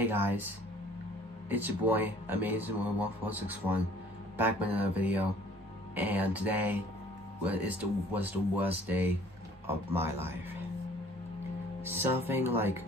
Hey guys, it's your boy Amazing World 1461 back with another video, and today was the was the worst day of my life. Something like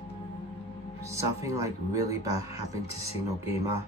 something like really bad happened to Signal Gamer,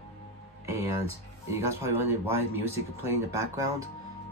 and you guys probably wondering why music is playing in the background.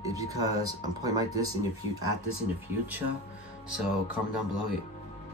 It's because I'm playing like this in the future, at this in the future. So comment down below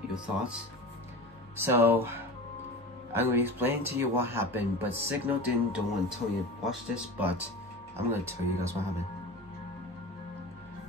your thoughts. So I'm going to explain to you what happened, but Signal didn't don't want to tell you watch this, but I'm going to tell you guys what happened.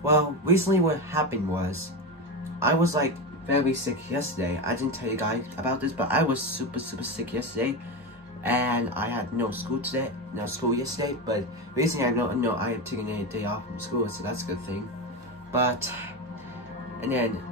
Well, recently what happened was, I was like very sick yesterday. I didn't tell you guys about this, but I was super super sick yesterday, and I had no school today, no school yesterday. But recently I know no I had taken a day off from school, so that's a good thing. But and then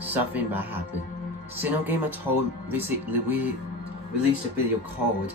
something bad happened. Signal Gamer told recently we released a video called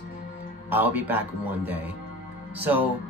I'll Be Back One Day. So,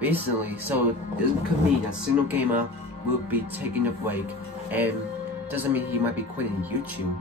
recently, so this could mean that Signal Gamer will be taking a break and doesn't mean he might be quitting YouTube.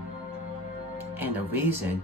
And the reason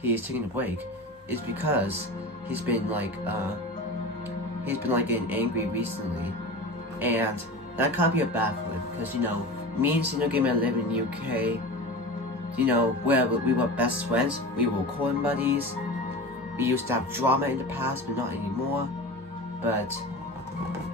he is taking a break is because he's been like, uh, he's been like getting angry recently. And that can't be a bad him because, you know, me and Signal Gamer live in UK you know, where we were best friends, we were calling buddies. We used to have drama in the past, but not anymore. But,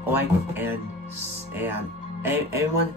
alright, and, and everyone,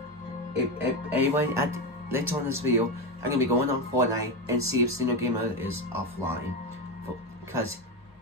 if, everyone at later on this video, I'm gonna be going on Fortnite and see if Signal Gamer is offline. Because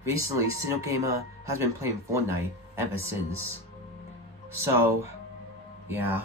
recently, Signal Gamer has been playing Fortnite ever since. So, yeah.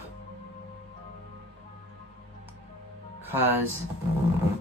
Cause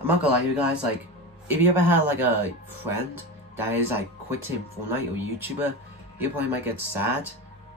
I'm not gonna lie to you guys, like if you ever had like a friend that is like quitting Fortnite or YouTuber, you probably might get sad.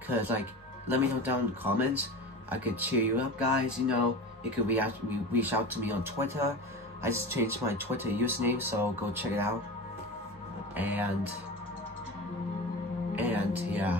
Cause like let me know down in the comments. I could cheer you up guys, you know. You could react, reach out to me on Twitter. I just changed my Twitter username, so go check it out. And and yeah.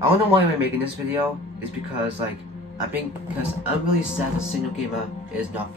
I don't know why I'm making this video. It's because like I think because I'm really sad that Signal Gamer is not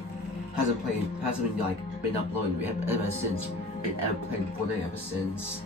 hasn't played hasn't been like been uploading ever since and ever played Fortnite ever since.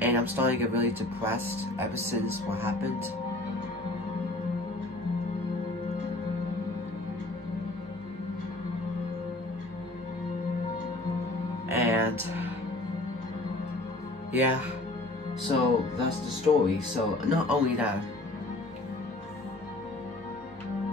And I'm starting to get really depressed ever since what happened. And yeah, so that's the story. So not only that,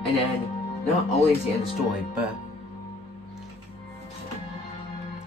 and then, not only is the end of the story, but...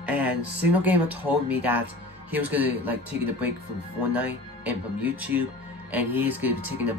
And Signal Gamer told me that he was gonna, like, taking a break from Fortnite and from YouTube. And he is gonna be taking a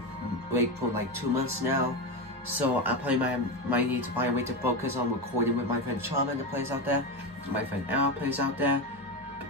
break for, like, two months now. So I probably might, might need to find a way to focus on recording with my friend Charmin that plays out there. My friend Arrow plays out there.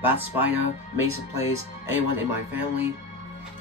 Bat Spider, Mason plays, anyone in my family.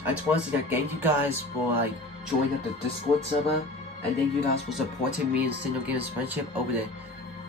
I just want to that thank you guys for like joining the Discord server and thank you guys for supporting me in Signal Gamer's friendship over the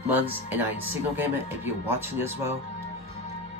months. And I Signal Gamer, if you're watching this, bro,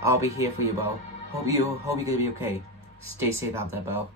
I'll be here for you, bro. Hope you, hope you're gonna be okay. Stay safe out there, bro.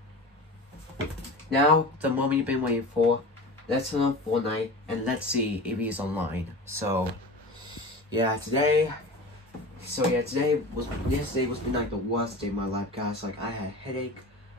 Now, the moment you've been waiting for. Let's turn on Fortnite and let's see if he's online. So, yeah, today. So yeah, today was yesterday was been like the worst day of my life, guys. Like I had a headache,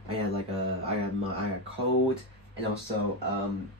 I had like a I had my I had a cold, and also um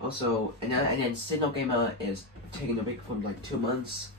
also, and then, and then Signal Gamer is taking a break from like two months.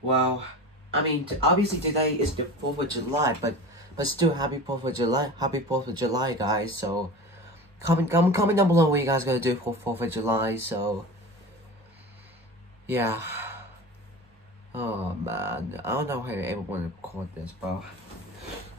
Well, I mean, obviously today is the 4th of July, but but still happy 4th of July. Happy 4th of July, guys. So, comment, comment, comment down below what you guys gonna do for 4th of July. So, yeah. Oh, man. I don't know how ever want to record this, bro.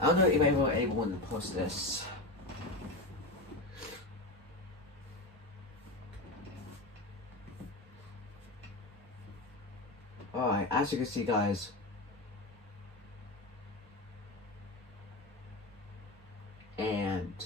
I don't know if ever want to post this. Alright, as you can see guys, and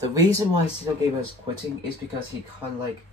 the reason why Signal Gamer is quitting is because he kind of like,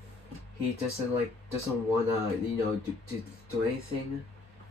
he doesn't like, doesn't wanna, you know, do, do, do anything.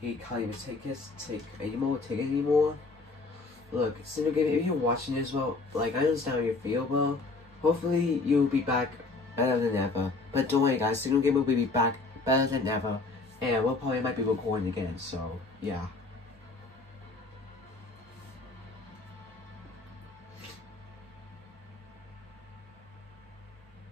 He can't even take his, take anymore, take anymore. Look, Signal Gamer, if you're watching this, well, like, I understand how you feel, bro. Hopefully, you'll be back better than ever. But don't worry, guys, Signal Gamer will be back better than ever And we'll probably might be recording again, so yeah.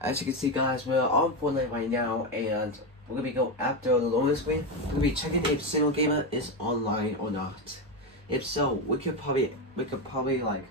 As you can see guys, we're on Fortnite right now and we're gonna be going after the loading screen. We're gonna be checking if Signal Gamer is online or not. If so, we could probably we could probably like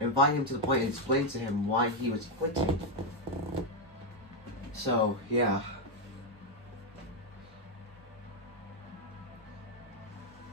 invite him to the point and explain to him why he was quitting. So yeah.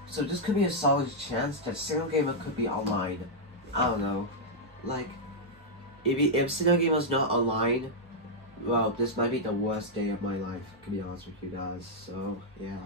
So this could be a solid chance that Signal Gamer could be online. I don't know. Like if if Signal Gamer's not online, well, this might be the worst day of my life, to be honest with you guys. So yeah.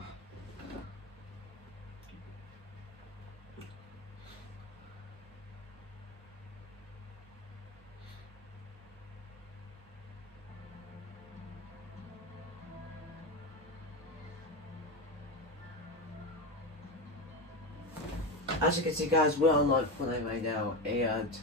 As you can see guys, we're on live Fortnite right now and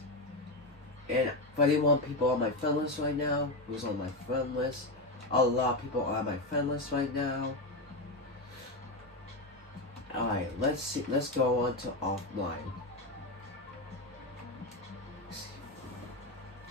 and 31 people on my friend list right now, who's on my friend list. A lot of people are on my friend list right now. Alright, let's see let's go on to offline.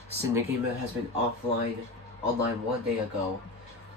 Syndicate has been offline online one day ago.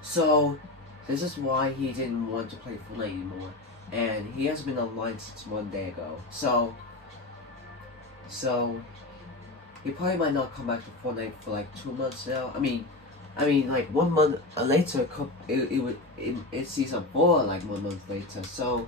So this is why he didn't want to play Fortnite anymore and he has been online since one day ago. So, so he probably might not come back to Fortnite for like two months now. I mean, I mean like one month later, it it would it, it's season four like one month later. So,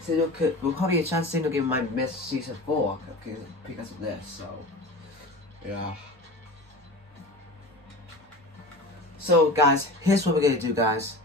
Single could will probably a chance Single game might miss season four because of this. So, yeah. So guys, here's what we're gonna do, guys.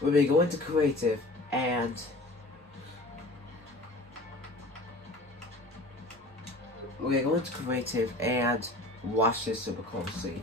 We're gonna go into creative and we're going to creative and watch this super closely.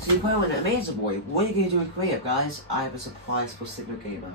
So you're playing an amazing boy. What are you going to do with creative, guys? I have a surprise for Signal Gamer.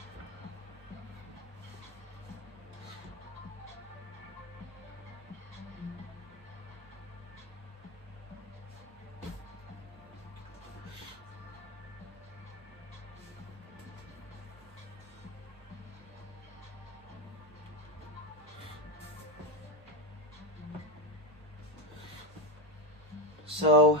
So,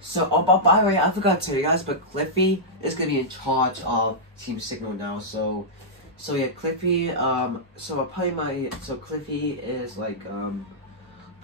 So, oh, but by the way, I forgot to tell you guys, but Cliffy is gonna be in charge of Team Signal now. So, so yeah, Cliffy. Um, so I probably my so Cliffy is like um,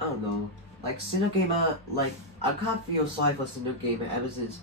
I don't know, like Signal Gamer. Like I can't feel sorry for Signal Gamer ever since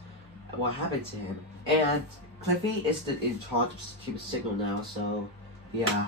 what happened to him. And Cliffy is the, in charge of Team Signal now, so yeah.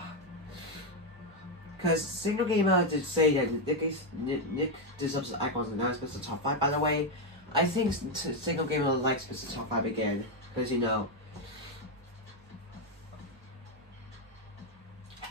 Because Signal Gamer did say that Nick, is, Nick, Nick deserves icons and now it's Mr. Top 5, by the way. I think Signal Gamer likes Mr. Top 5 again, because you know.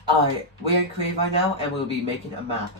Alright, we're in Creative right now, and we'll be making a map.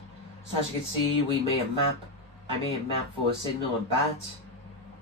So as you can see, we made a map. I made a map for Signal and Bat.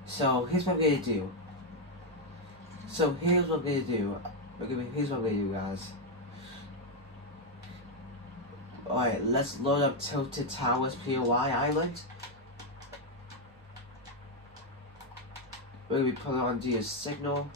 So here's what we're gonna do. So here's what we're gonna do. Okay, here's what we're gonna do, guys. Alright, let's load up Tilted Towers POI Island. We're gonna be putting on the signal.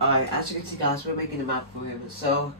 Alright, as you can see guys, we're making a map for him. So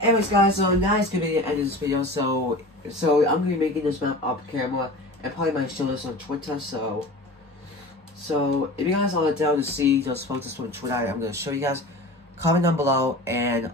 Anyways, guys, so now it's gonna be the end of this video. So, so I'm gonna be making this map up camera and probably might show this on Twitter. So, so if you guys are down to see those photos from Twitter, I'm gonna show you guys. Comment down below and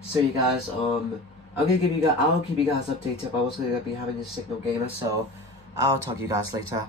so you guys. Um, I'm gonna give you guys. I'll keep you guys updated about what's gonna be having this Signal Gamer. So, I'll talk to you guys later.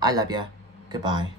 I love you. Goodbye.